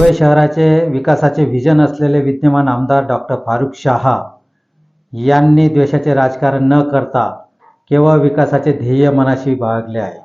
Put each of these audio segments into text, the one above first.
धुळे शहराचे विकासाचे व्हिजन असलेले विद्यमान आमदार डॉक्टर फारुख शहा यांनी द्वेषाचे राजकारण न करता केवळ विकासाचे ध्येय मनाशी बाळगले आहे.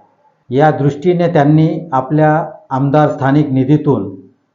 या दृष्टीने त्यांनी आपल्या आमदार स्थानिक निधीतून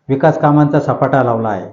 विकास कामांचा सपाटा लावला आहे.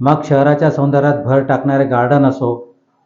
मग शहराच्या सौंदर्यात भर टाकणारे गार्डन असो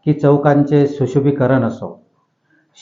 की चौकांचे सुशोभीकरण असो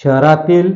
शहरातील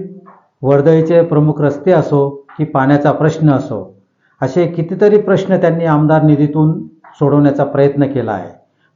वर्दळीचे प्रमुख रस्ते असो की पाण्याचा प्रश्न असो असे कितीतरी प्रश्न त्यांनी आमदार निधीतून सोडवण्याचा प्रयत्न केला आहे.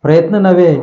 प्रयत्न नव्हे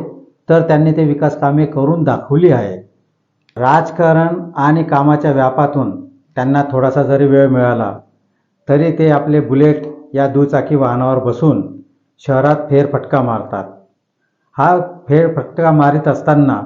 तर त्यांनी ते विकास कामे करून दाखवली आहे राजकारण आणि कामाच्या व्यापातून त्यांना थोडासा जरी वेळ मिळाला तरी ते आपले बुलेट या दुचाकी वाहनावर बसून शहरात फेरफटका मारतात. हा फेरफटका मारित असताना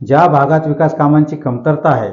ज्या भागात विकास कामांची कमतरता आहे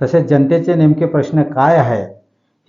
तसेच जनतेचे नेमके प्रश्न काय आहे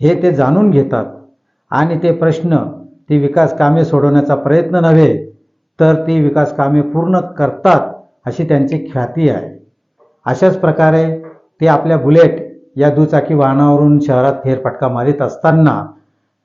हे ते जाणून घेतात. आणि ते प्रश्न ती विकास कामे सोडवण्याचा प्रयत्न नव्हे तर ती विकास कामे पूर्ण करतात अशी त्यांची ख्याती आहे. अशाच प्रकारे ते आपल्या बुलेट या दुचाकी वाहनावरून शहरात फेरफटका मारित असताना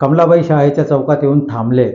कमलाबाई शाळेच्या चौकात येऊन थांबले.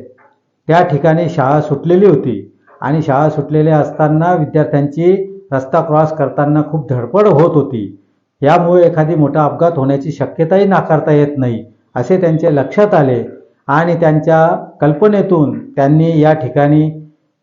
त्या ठिकाणी शाळा सुटलेली होती आणि शाळा सुटलेल्या असताना विद्यार्थ्यांची रस्ता क्रॉस करताना खूप धडपड होत होती. यामुळे एखादी मोठा अपघात होण्याची शक्यताही नाकारता येत नाही. असे त्यांचे लक्षात आले आणि त्यांच्या कल्पनेतून त्यांनी या ठिकाणी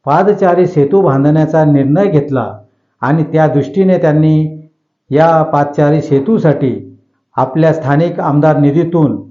पादचारी सेतू बांधण्याचा निर्णय घेतला आणि त्या दृष्टीने त्यांनी या पादचारी सेतूसाठी आपल्या स्थानिक आमदार निधीतून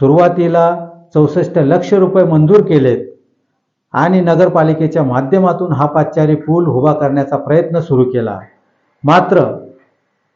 सुरुवातीला चौसष्ट लक्ष रुपये मंजूर केलेत आणि नगरपालिकेच्या माध्यमातून हा पादचारी पूल उभा करण्याचा प्रयत्न सुरू केला. मात्र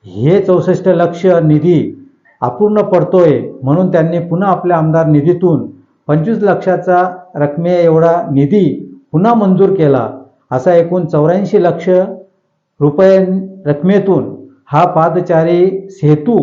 हे चौसष्ट लक्ष निधी अपूर्ण पडतोय म्हणून त्यांनी पुन्हा आपल्या आमदार निधीतून पंचवीस लक्षाचा रकमे एवढा निधी पुन्हा मंजूर केला. असा एकूण चौऱ्याऐंशी लक्ष रुपये रकमेतून हा पादचारी सेतू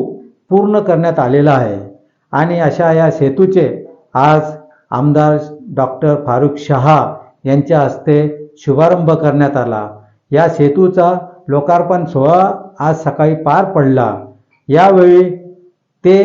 पूर्ण करण्यात आलेला आहे. आणि अशा या सेतूचे आज आमदार डॉक्टर फारुख शहा यांच्या हस्ते शुभारंभ करण्यात आला. या सेतूचा लोकार्पण सोहळा आज सकाळी पार पडला. यावेळी ते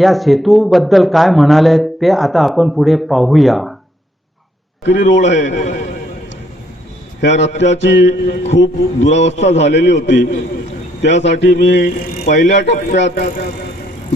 या सेतूबद्दल काय म्हणाले ते आता आपण पुढे पाहूया. रोड आहे. ह्या रस्त्याची खूप दुरावस्था झालेली होती. त्यासाठी मी पहिल्या टप्प्यात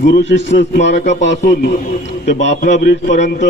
गुरु शिष्य स्मारकापासून ते बाफना ब्रिज पर्यंत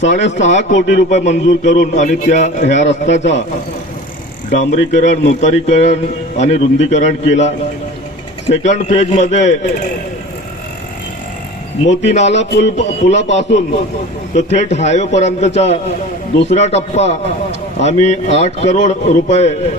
साडेसहा कोटी रुपये मंजूर करून आणि त्या ह्या रस्त्याचा डांबरीकरण नूतनीकरण आणि रुंदीकरण केला. सेकंड फेजमध्ये मोतीनाला पुल पुलापासून तर थेट हायवे पर्यंतचा दुसरा टप्पा आम्ही आठ करोड रुपये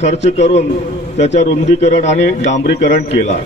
खर्च करून त्याच्या रुंदीकरण आणि डांबरीकरण केला.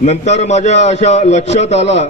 नंतर माझ्या अशा लक्षात आला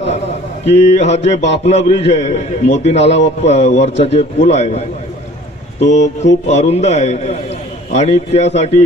की हा जे बापना ब्रिज आहे मोतीनाला वरचा जे पूल आहे तो खूप अरुंद आहे. आणि त्यासाठी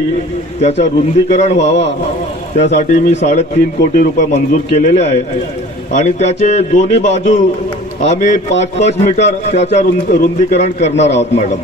त्याचा रुंदीकरण व्हावा. त्यासाठी मी साडेतीन कोटी रुपये मंजूर केलेले आहे. आणि त्याचे दोन्ही बाजू आम्ही पाच पाच मीटर त्याच्या रुंद रुंदीकरण करणार आहोत मॅडम.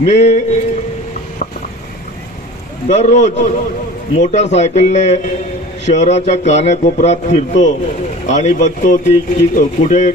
मी दररोज मोटरसायकलने शहराच्या कानाकोपऱ्यात फिरतो आणि बघतो की की कुठे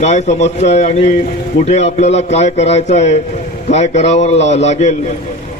काय समस्या आहे आणि कुठे आपल्याला काय करायचं आहे. काय करावं ला लागेल?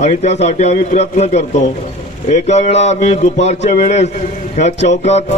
आणि त्यासाठी आम्ही प्रयत्न करतो. एका वेळा आम्ही दुपारच्या वेळेस ह्या चौकात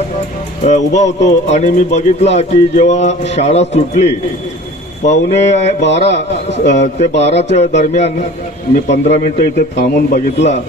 उभा होतो आणि मी बघितला की जेव्हा शाळा सुटली पावणे बारा ते बाराच्या दरम्यान मी पंधरा मिनटं इथे थांबून बघितला.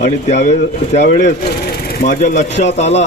आणि त्यावे त्यावेळेस माझ्या लक्षात आला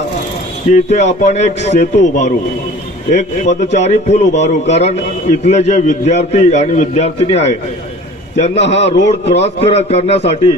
की इथे आपण एक सेतू उभारू एक पदचारी पूल उभारू. कारण इथले जे विद्यार्थी आणि विद्यार्थिनी आहेत त्यांना हा रोड क्रॉस करण्यासाठी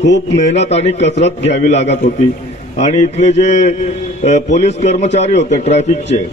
खूप मेहनत आणि कसरत घ्यावी लागत होती. आणि इथले जे पोलीस कर्मचारी होते ट्रॅफिकचे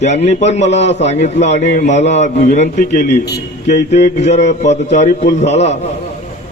त्यांनी पण मला सांगितलं आणि मला विनंती केली की इथे एक जर पदचारी पूल झाला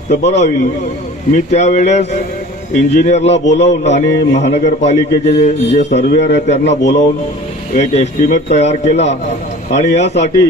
तर बरं होईल. मी त्यावेळेस इंजिनियरला बोलावून आणि महानगरपालिकेचे जे जे सर्वेअर आहे त्यांना बोलावून एक एस्टिमेट तयार केला आणि यासाठी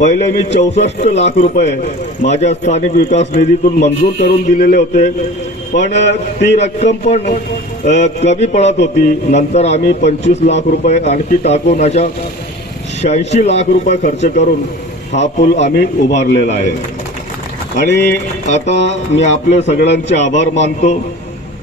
पहिले मी चौसष्ट लाख रुपये माझ्या स्थानिक विकास निधीतून मंजूर करून दिलेले होते. पण ती रक्कम पण कमी पडत होती. नंतर आम्ही पंचवीस लाख रुपये आणखी टाकून अशा शहाऐंशी लाख रुपये खर्च करून हा पूल आम्ही उभारलेला आहे. आणि आता मी आपले सगळ्यांचे आभार मानतो.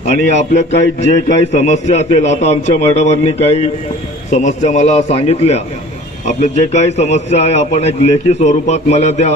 आणि आपल्या काही जे काही समस्या असेल आता आमच्या मॅडमांनी काही समस्या मला सांगितल्या. आपले जे काही समस्या आहे आपण एक लेखी स्वरूपात मला द्या.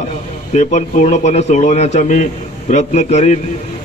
ते पण पूर्णपणे सोडवण्याचा मी प्रयत्न करीन.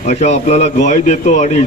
अशा आपल्याला ग्वाही देतो आणि